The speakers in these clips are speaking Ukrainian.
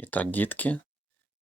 І так, дітки,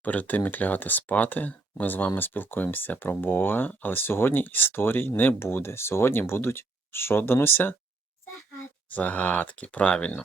перед тим як лягати спати, ми з вами спілкуємося про Бога, але сьогодні історій не буде. Сьогодні будуть що, Дануся? Загад. Загадки, правильно.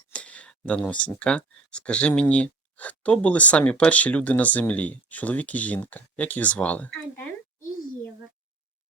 Данусенька, скажи мені, хто були самі перші люди на землі? Чоловік і жінка. Як їх звали? Адам і Єва.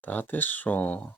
Та ти що?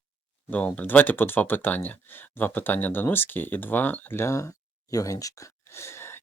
Добре. Давайте по два питання. Два питання Дануськи і два для Євгенчика.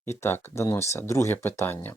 І так, Дануся, друге питання.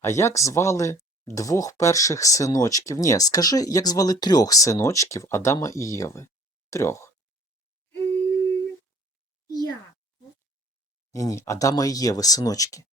А як звали двох перших синочків? Ні, скажи, як звали трьох синочків Адама і Єви? Трьох. М, Я. Ні, ні, Адама і Єви, синочки.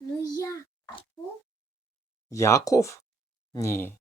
Ну я. Яков? Ні.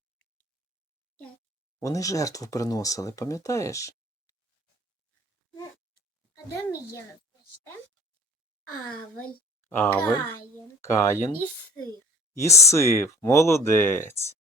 Вони жертву приносили, пам'ятаєш? Адам і Єва. Бачите? Авель. Авель, Каїн. Каїн І Сив. і Сив. Молодець.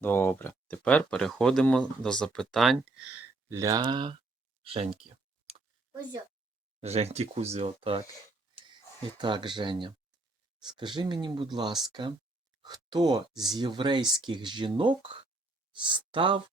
Добре. Тепер переходимо до запитань для Женьки. Озьо. Женьки Кузьо, так. І так, Женя, скажи мені, будь ласка, хто з єврейських жінок став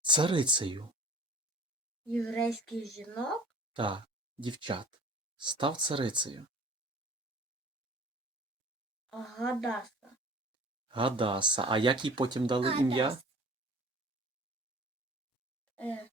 царицею? Єврейських жінок. Так, дівчат, став царицею. Гадаса. Гадаса. А як їй потім дали ім'я? Е.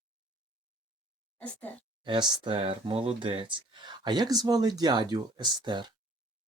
Естер. Естер, молодець. А як звали дядю Естер?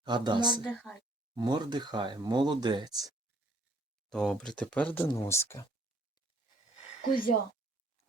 Гадаси. Мордехай. Мордихай, молодець. Добре, тепер Дануська. Кузьо.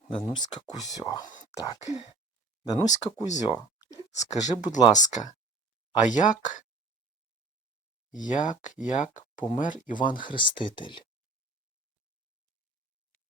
Дануська Кузьо. Так. Дануська Кузьо. Скажи, будь ласка, а як, як, як помер Іван Хреститель?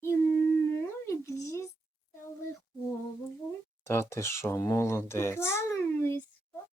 Йому відрізали голову. Та ти що, молодець. Поклали миску.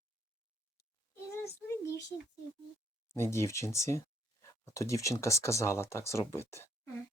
І росли дівчинці. Не дівчинці, а то дівчинка сказала так зробити. Мгм.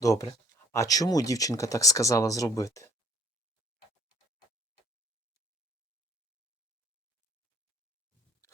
Добре. А чому дівчинка так сказала зробити?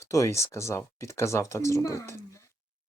Хто їй сказав, підказав так зробити?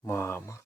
Мама.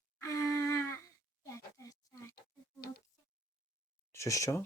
Що що?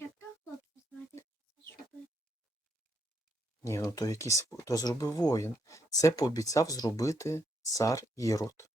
Ні, ну то якийсь то зробив воїн. Це пообіцяв зробити цар Ірод.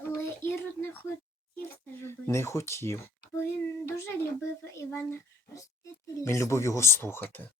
Але Ірод не хотів це робити. Не хотів. Бо він дуже любив Івана Хрестителя. Він любив його слухати.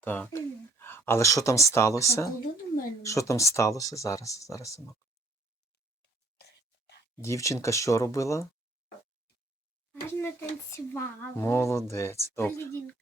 Так. Мгм. Але що там сталося? Що там сталося зараз? Зараз, синок. Дівчинка що робила? Гарно танцювала. Молодець. Добре, Полідінка.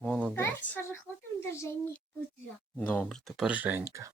Тепер переходимо до Жені Кузьо. Добре, тепер Женька.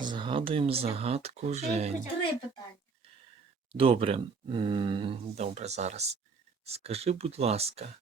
Згадуємо загадку Жені. Три питання. Добре, добре зараз. Скажи, будь ласка,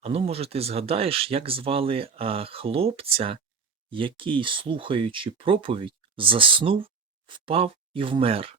а ну, може, ти згадаєш, як звали а, хлопця, який, слухаючи проповідь, заснув, впав і вмер?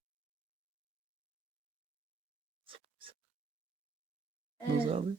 Ну, Е, згадуй.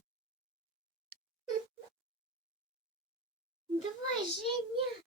Давай, Женя.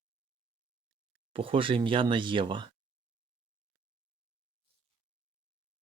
Похоже ім'я на Єва.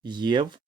Єв.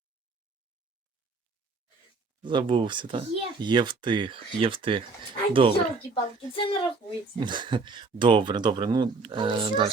Забувся, так? Є. Євтих, Євтих. А Добре. йолки-палки, це не рахується. Добре, добре. Ну, е, далі.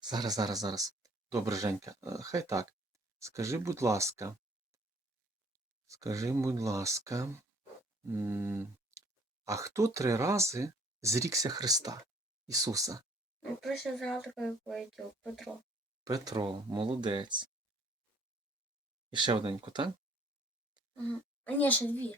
Зараз, зараз, зараз. Добре, Женька. Е, Хай так. Скажи, будь ласка. Скажи, будь ласка. м, А хто три рази зрікся Христа, Ісуса? Проще згадкою поїдю, Петро. Петро, молодець. І ще одненьку, так? Ага. А ні, ще дві.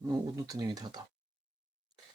Ну, одну ти не відгадав.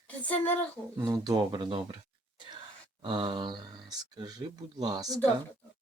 Та це не рахується. Ну, добре, добре. А, скажи, будь Ну, ласка. добре. добре.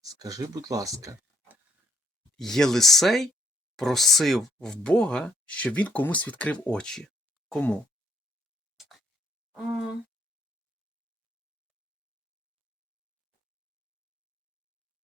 Скажи, будь ласка, Єлисей просив в Бога, щоб він комусь відкрив очі. Кому? А...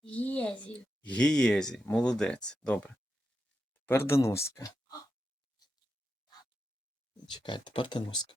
Єзі. Гієзі, молодець. Добре. Тепер Дануська. Чекай, тепер Дануська.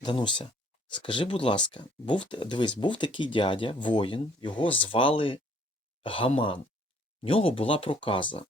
Дануся, Скажи, будь ласка, був, дивись, був такий дядя, воїн, його звали Гаман. В нього була проказа.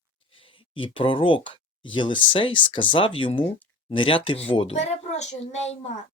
І пророк Єлисей сказав йому ниряти в воду. Перепрошую, Неймар.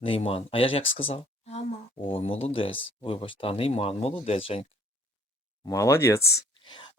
Нейман. А я ж як сказав? Гама. Ой, молодець. Вибач, та Нейман, молодець, Женька. Молодець.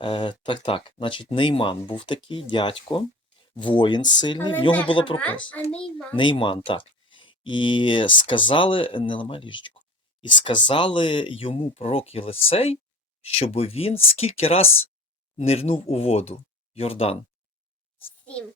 Е, так, так. Значить, Нейман був такий дядько, воїн сильний, в нього була. А Нейман. Нейман, так. І сказали, не ламай ліжечко, і сказали йому пророк Єлисей, щоб він скільки раз нирнув у воду, Йордан? Сім.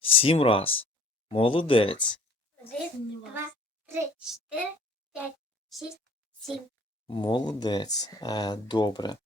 Сім раз. Молодець. Один, два, три, чотири, п'ять, шість, сім. Молодець. Е, добре.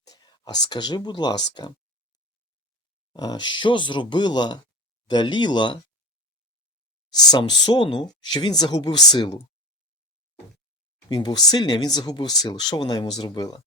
А скажи, будь ласка, що зробила Даліла Самсону, що він загубив силу? Він був сильний, а він загубив силу. Що вона йому зробила?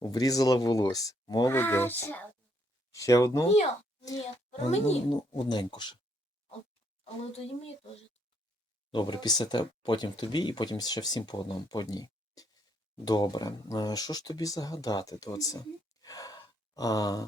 Обрізала волосся. Молодець. ще. Одну? Ні, ні, при Ну, ну, одненьку ще. Але тоді мені теж. Добре, після те потім тобі і потім ще всім по одному, по одній. Добре. Е, Що ж тобі загадати, доця? А,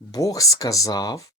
Бог сказав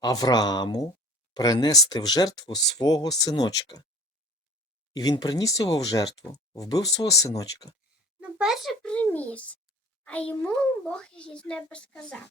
Аврааму принести в жертву свого синочка. І він приніс його в жертву, вбив свого синочка. Ну, перше приніс, а йому Бог із неба сказав.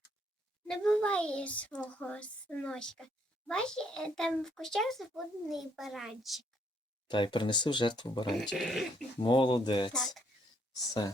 Не буває свого синочка. Бачиш, е, там в кущах запутаний баранчик. Та й принеси в жертву баранчика. Молодець. Все.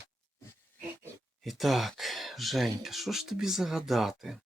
І так, Женька, що ж тобі загадати?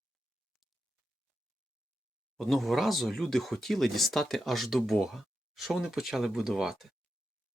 Одного разу люди хотіли дістати аж до Бога. Що вони почали будувати?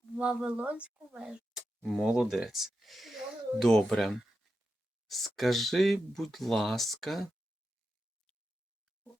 Вавилонську вежу. Молодець. Добре. Скажи, будь ласка,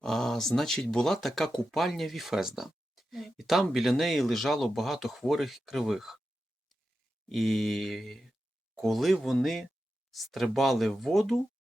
а, значить, була така купальня Віфезда. І там біля неї лежало багато хворих і кривих. І коли вони стрибали в воду,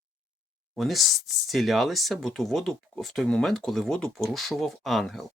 вони зцілялися, бо ту воду в той момент, коли воду порушував ангел.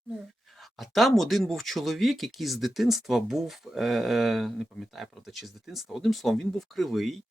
А там один був чоловік, який з дитинства був, е, не пам'ятаю, правда, чи з дитинства, одним словом, він був кривий.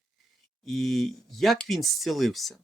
І як він зцілився?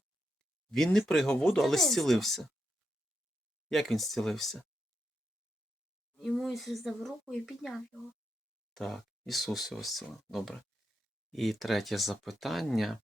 Він не пригав воду, але зцілився. Як він зцілився? Йому Ісус дав руку і підняв його. Так, Ісус його зцілив. Добре. І третє запитання.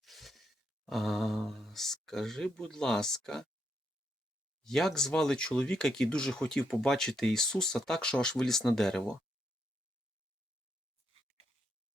А, скажи, будь ласка, як звали чоловіка, який дуже хотів побачити Ісуса так, що аж виліз на дерево?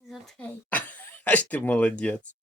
Затхей. Аж ти молодець.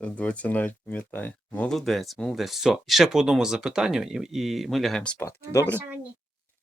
Доця навіть пам'ятає. Молодець, молодець. Все, ще по одному запитанню, і, і ми лягаємо спати. Ну, Добре?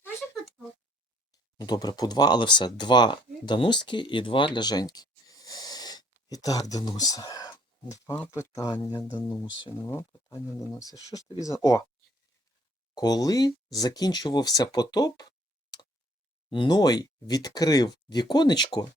Може по двох? Ну, Добре, по два, але все. Два Дануськи і два для Женьки. І так, Дануся. Два питання, Данусю. Два питання, Дануся. Що ж тобі за. О! Коли закінчувався потоп, Ной відкрив віконечко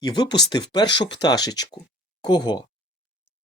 і випустив першу пташечку. Кого?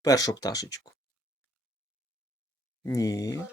Першу пташечку. Ні.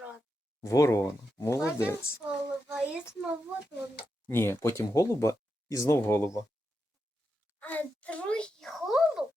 Ворона. Молодець. ворона. Ні, потім голуба і знов голуба. А другий голуб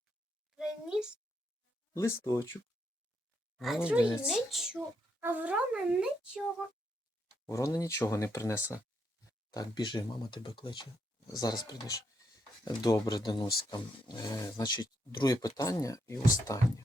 приніс, Листочок. а другий Молодець. нічого. А ворона нічого. Ворона нічого не принесе. Так, біжи, мама тебе кличе. Зараз прийдеш. Добре, Дануська. Е, значить, друге питання і останнє.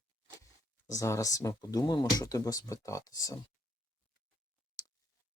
Зараз ми подумаємо, що тебе спитатися.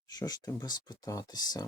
Що ж тебе спитатися?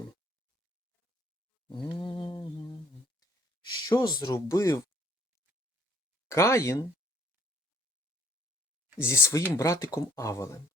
Що зробив Каїн зі своїм братиком Авелем?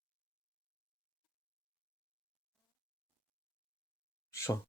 Що?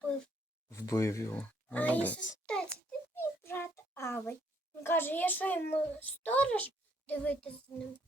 Вбив. Вбив його. А. Ісус питається, ти мій брат Авель. Він каже, я що йому сторож дивитися з ним?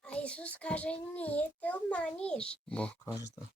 А Ісус каже, ні, ти обманюєш. Бог каже, так.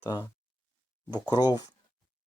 Так. Бо кров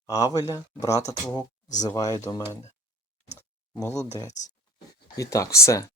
Авеля, брата твого, взиває до мене. Молодець. І так, все.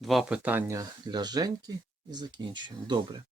Два питання для Женьки і закінчуємо. Добре.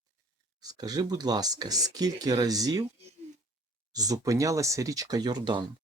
Скажи, будь ласка, скільки разів зупинялася річка Йордан?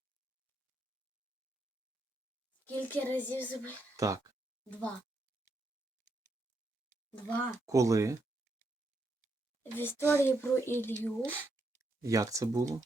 Скільки разів забив? Так. Два. Два. Коли? В історії про Ілью Як це було?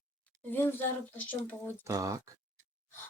Він вдарив плащом по воді. Так.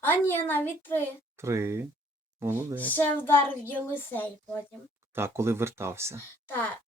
А ні, навіть три. Три. Молодець. Ще вдарив Єлисей потім. Так, коли вертався. Так.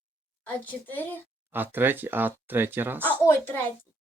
А чотири? А третій, а третій раз? А ой, третій.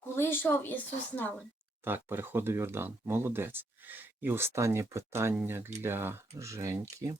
Коли йшов Ісус Навин. Так, переходив Йордан. Молодець. І останнє питання для Женьки.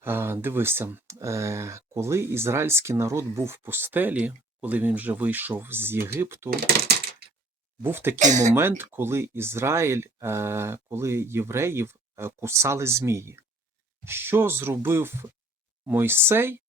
А, дивися, е, коли ізраїльський народ був в пустелі, коли він вже вийшов з Єгипту, був такий момент, коли Ізраїль, е, коли євреїв е, кусали змії. Що зробив Мойсей,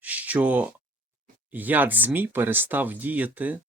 що яд змій перестав діяти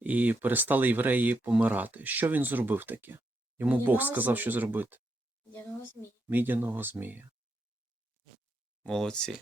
і перестали євреї помирати. Що він зробив таке? Йому Бог Мідяного сказав, що зробити. Єдного змія. Мідяного змія. Молодці.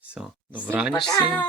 Все, добраніч всім.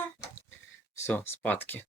Все, спадки.